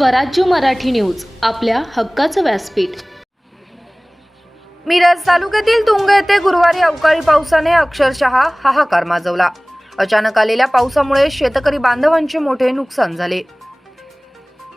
स्वराज्य मराठी न्यूज आपल्या हक्काचं व्यासपीठ. मिरज तालुक्यातील तुंग येथे गुरुवारी अवकाळी पावसाने अक्षरशः हाहाकार माजवला. अचानक आलेल्या पावसामुळे शेतकरी बांधवांचे मोठे नुकसान झाले.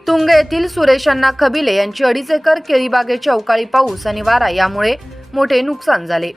तुंग येथील सुरेश अण्णा खबिले यांची अडीच एकर केळीबागेचे अवकाळी पाऊस आणि वारा यामुळे मोठे नुकसान झाले.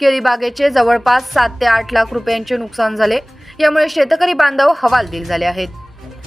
केळीबागेचे जवळपास सात ते आठ लाख रुपयांचे नुकसान झाले यामुळे शेतकरी बांधव हवालदिल झाले आहेत.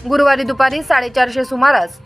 गुरुवारी दुपारी साडेचारशे सुमारास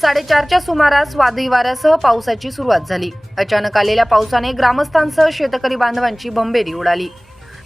साडेचारच्या सुमारास वादळी वाऱ्यासह पावसाची सुरुवात झाली. अचानक आलेल्या पावसाने ग्रामस्थांसह शेतकरी बांधवांची बंबेरी उडाली.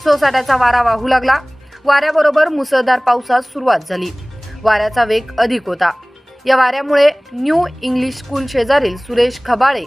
सोसाट्याचा वारा वाहू लागला. वाऱ्याबरोबर मुसळधार पावसास सुरुवात झाली. वाऱ्याचा वेग अधिक होता. या वाऱ्यामुळे न्यू इंग्लिश स्कूल शेजारील सुरेश खबाळे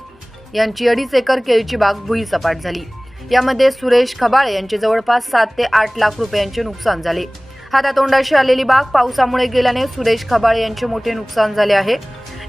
यांची अडीच एकर केळीची बाग भुईसपाट झाली. यामध्ये सुरेश खबाळे यांचे जवळपास सात ते आठ लाख रुपयांचे नुकसान झाले. हातातोंडाशी आलेली बाग पावसामुळे गेल्याने सुरेश खबाळे यांचे मोठे नुकसान झाले आहे.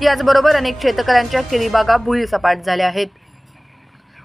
याचबरोबर अनेक शेतकऱ्यांच्या केळीबागा भुईसपाट झाल्या आहेत.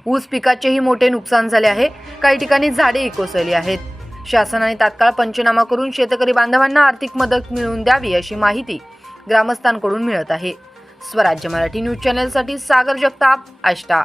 ऊस पिकाचेही मोठे नुकसान झाले आहे. काही ठिकाणी झाडेही कोसळली आहेत. शासनाने तात्काळ पंचनामा करून शेतकरी बांधवांना आर्थिक मदत मिळवून द्यावी अशी माहिती ग्रामस्थांकडून मिळत आहे. स्वराज्य मराठी न्यूज चॅनलसाठी सागर जगताप आष्टा.